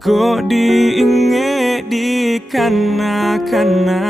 Kok diinge di kana-kana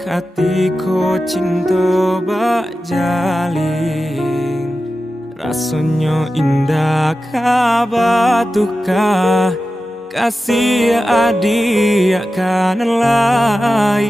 Katiko cinta bak jalin Rasanya indah kabatuka Kasih adik kan lain.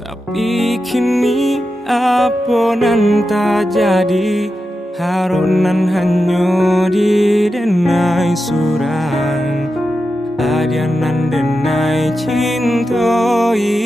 Tapi kini apa Harunan hanyo di denai surang Adianan denai cintoi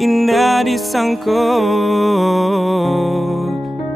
Indah disangko.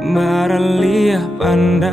Maraliah pandang.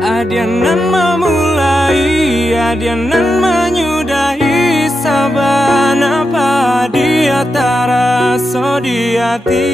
Adianan memulai Adianan menyudahi dia rasa di hati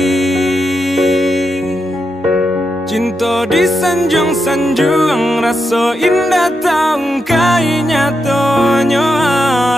Cinta di sanjung-sanjung Rasa indah tahu kai nyatonya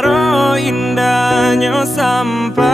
Aro indahnya sampai.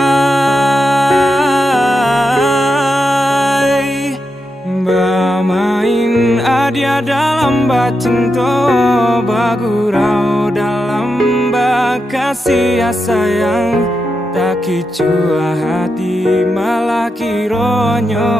Bermain adia dalam bacinta Bagurau dalam bakasih sayang Tak kicua hati malah kironyo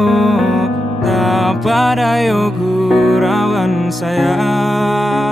Tak pada yo gurawan sayang.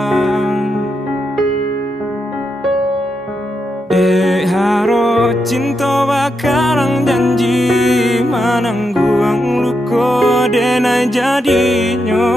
Eh haro cinta bakarang janji. Manangguang luko denai jadinya.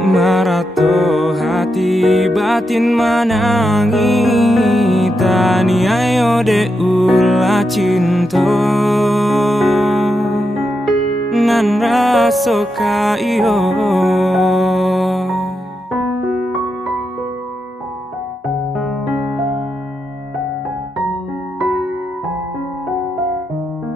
Marato hati batin manangi Tani ayo de ula cinta. Nan raso ka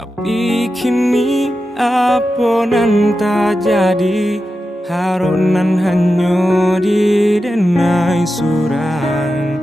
Tapi kini apa nan tak jadi Harunan hanya di denai surang.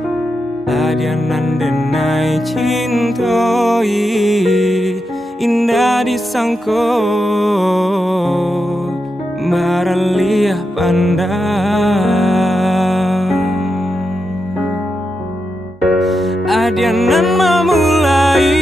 Adianan denai cintoi Indah disangko. Maraliah pandang. Adianan memulai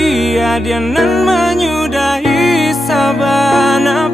Adianan menyudahi Sabana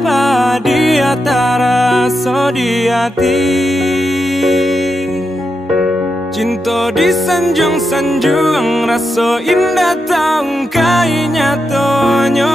dia rasa di hati. Cinta di sanjung-sanjung Rasa indah tahu kai nyatonya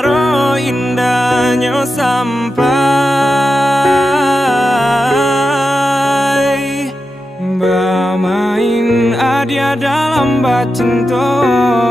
Aro indahnya sampai dalam bacinta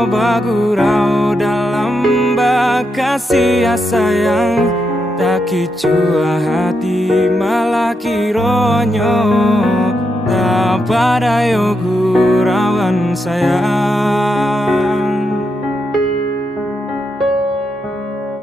Bagurau dalam bakasih sayang Tak kicua hati malah kironyo Tak pada yo gurawan sayang.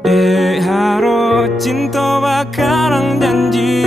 Dek haro cinta bakarang janji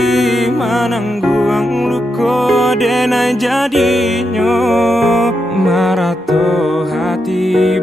Manangguang luko denai jadinya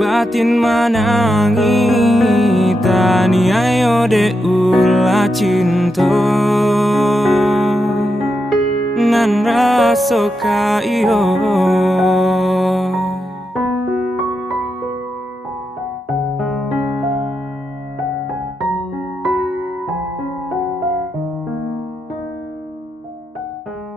batin manangi Tani ayo de ula cinta. Nan raso ka iyo